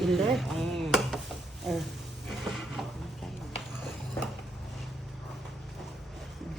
กินเลยอืมเออ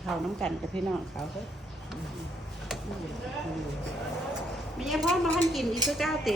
เขาน้ำกันกับพี่น้องเขาเด้อมีพ่อมาท่านกินอีกสักเก้าตี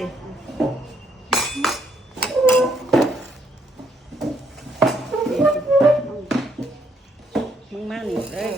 มึงมาหนิเด้อ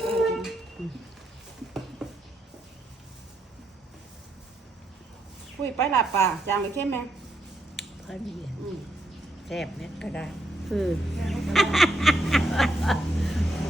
คุยไปหลับป่ะจางไปเข้มไหม พอดีอืมแซ่บเม็ดก็ได้คือ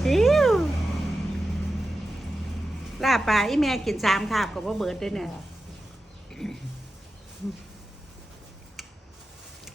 อิ้วลาบปลาอีแม่กินสามคาบกับว่าเบิร์ดด้วยเนี่ย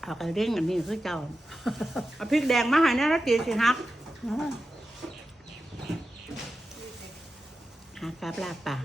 เอากระเด้งอันนี้คือเจ้าเอาพริกแดงมาให้นะแล้วตีสิฮักหากับลาบปลา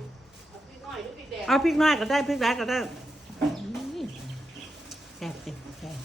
เอาพริกน้อยก็ได้พริกแดงก็ได้ แซ่บสิแซ่บ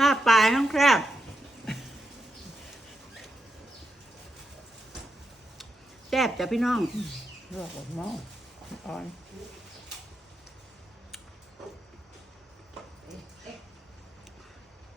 ลาบปลายทั้งแคบแซ่บจ้ะพี่น้องลวกหม้ออ่อน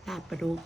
ลาบปลาดุก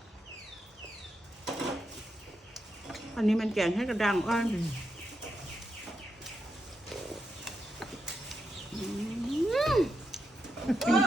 อันนี้มันแกงให้กระดังอ้อน อืม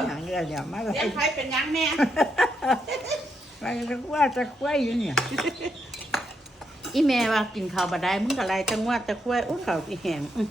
อย่างเดียวเดี๋ยวมาเลเลี้ยยงไผ่เป็นยังแม่ไปจะว่าจะคุ้ยอยู่เนี่ยอีแม่ว่ากินข้าวบาได้มึงกะไรจังว่าจะคุ้ยอุ้ข้าวอีแหงอื้อ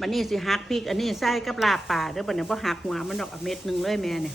บันนี้สิหักพริก อันนี้ใส่กับลาบป่าเด้อบัดนี้บ่หักหัวมันดอกเอาเม็ดหนึงเลยแม่เนี่ย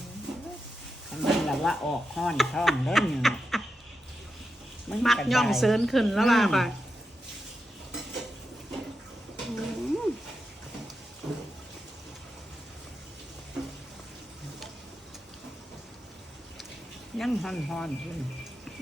ทำไมล่ะว่าออกห้อนท้องเล่นอยู่เนี่ยมักย่องเซินขึ้นแล้วว่าค่ะ ยังห้อนห้อนๆขึ้น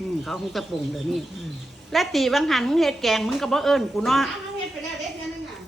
อืมเขาคงจะปรุงเดี๋ยวนี้ อืมและตีบางหันมึงเฮ็ดแกงมึงก็บ่เอิ้นกูเนาะเฮ็ดไปแล้วเด็ดเนี่ยนึงอะ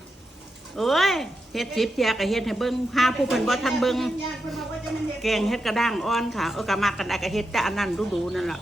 เอ้ยเฮ็ดสิบเทียก็เฮ็ดให้เบิ่งหาผู้เพิ่นบ่ทันเบิ่งญาติเพิ่นบอกว่าจะมันเฮ็ดแกงเฮ็ดกระด้างอ่อนค่ะเออก็มักกันได้ก็เฮ็ดแต่อันนั้นดูๆนั่นล่ะ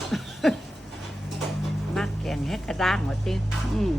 มักแกงให้กระด้างหมดติอืม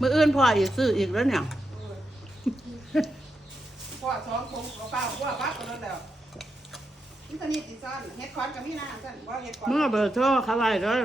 มื้ออื่นพ่ออีกซื้ออีกแล้วเนี่ยพ่อสองผมเอาเปล่าพ่อวัดกันแล้วแล้ว นี่ตอนนี้สิซ่อนเฮ็ดคอนกับมีนาซั่นบ่เฮ็ดคอนเมื่อเบอร์โทรเขาไว้เด้อ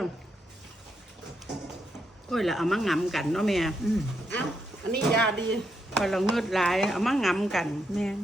โอ้ยแล้วเอามางำกันเนาะแม่อืมเอ้าอันนี้ยาดีพอเราเงืดหลายเอามางำกันแม่น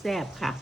แซ่บค่ะ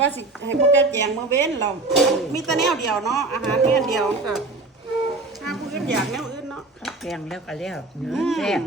ว่าสิให้พวกแกแจงมื้อเว้นเรา มีแต่แนวเดียวเนาะอาหารแนวเดียวก็ถ้าผู้อื่นอยากแนวอื่นเนาะข้าวแกงแล้วก็แล้วเนื้อแซ่บ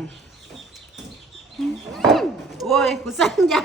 โอ้ยกูสั่นใหญ่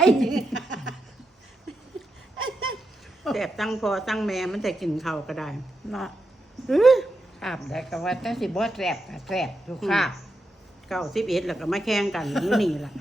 แซ่บตั้งพอตั้งแม่มันแต่กินข้าวก็ได้เนาะอื้ออาบได้ก็ว่าแต่สิบ่แซ่บก็แซ่บทุกข้าวเก้าสิบเอ็ดแล้วก็มาแข่งกันอยู่นี่ล่ะ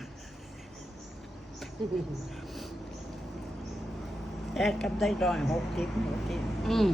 แอดกันได้ดอยหกสิบหกสิบอืม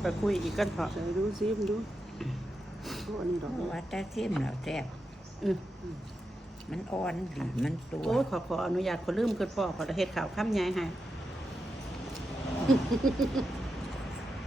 ไปคุยอีกกันเถอะเดี๋ยวดูซิมดูโอ้อันนี้ดอกว่าแต่เส้นแล้วแซ่บ อืม มันอ่อนดีมันตัว โอ้ยขอขออนุญาตขอลืมคือพ่อขอเฮ็ดข่าวข้ามยายให้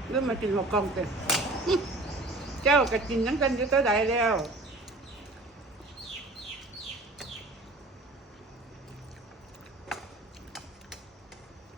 เริ่มมากินหมกกล่องเต็มเจ้าก็กินนั่งกันอยู่ตัวใดแล้ว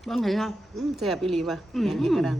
บ้างเห็นยังอืมแซ่บอีหลีว่ะอืมแม่นเฮ็ดกระดัง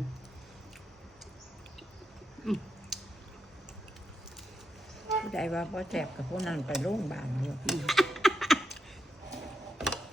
ผู้ใดว่าบ่แซ่บกับผู้นั้นไปโรงพยาบาลอยู่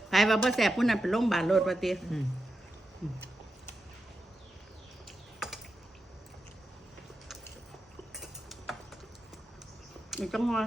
ใครว่าบ่แสบผู้นั้นเป็นโรงพยาบาลโลดว่าติอืมมันจังว่า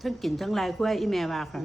ทั้งกินทั้งลายคุ้ยอีแม่ว่าค่ะ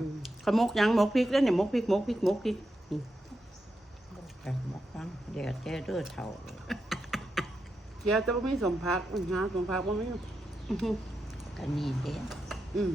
ขมกหยังหมกพริกแล้วเนี่ยหมกพริกหมกพริกหมกพริก อืมแต่หมอกฟังเดี๋ยวแกเด้อเท่าเดี๋ยวจะบ่มีสมพักอื้อหาสมพักบ่มีอื้อหือกันนี่เด้อืม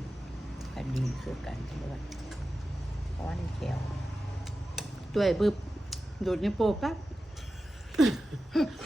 กันดีคือกันด้วยอ่อนแก้วด้วยบึบดูดนิ้วโป้ปั๊บ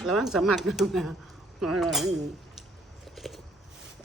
ระวังสมัครนะอร่อยๆอยู่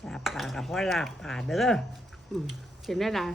ลาบปลากับพ่อลาบปลาเด้ออืมกินได้หลาย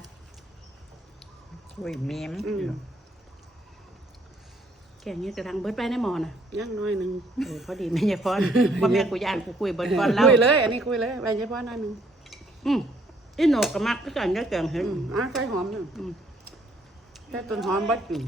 โอ้ยแม่มอืม แกงนี้กระดังเบิดไปในหมอน่ะยังน้อยหนึงเออพอดีแม่ยายพรบ่แม่นกูย่านกูคุยเบิดก่อนเล่าคุยเลย อันนี้คุยเลยใบเฉพาะหน้อยหนึงอืมอีโหนกก็มักคือกันได้แกงเห็อืนมอะใส่หอมหนึงอืม ใส่ต้นหอมบัดอยู่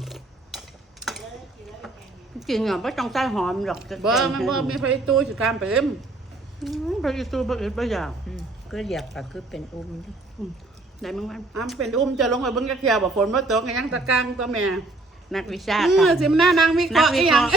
จริงอะบ่ต้องใส่หอมหรอกบ่มันบ่มีไฟตู้สิกามเต็มอืมพระเยซูบ่อึดบ่อยากอืมก็อยากก็คือเป็นอุ้มดิอืมได้มั้งมันอ้ํเป็นอุ้มจะลงไปเบิ่งจักเที่ยบ่ฝนบ่ตกก็ยังตะกางตัวแม่ นักวิชาอืกาอรสิมนานางวิเคนักราะห์วิอีเคหยัราะงห์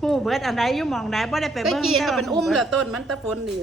ผู้เบิดอันใดอยู่หมองใดบ่ได้ไปไปเบิ่งกี้ก็เป็นอุ้มแล้แล้วต้นมันตะฝนดี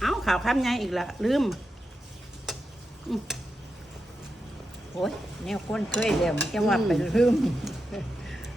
เอ้าข่าวคำใหญ่อีกละลืมโอ้ยแนวคนเคยแล้วมันจะว่าเป็นลืม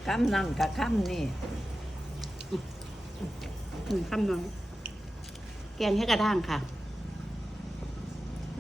คำนั่งกับคำนี่อืมคำน้อยแกงให้กระด้างค่ะ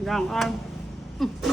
รองอ้อนก็จ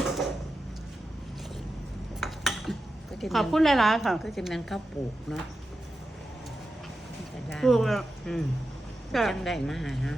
ะขอบคุณหลายๆค่ะก็จะมันข้าวปลูกเนาะก็ได้ถูกแล้ว อืมจ้ะจังได้มาหาเฮา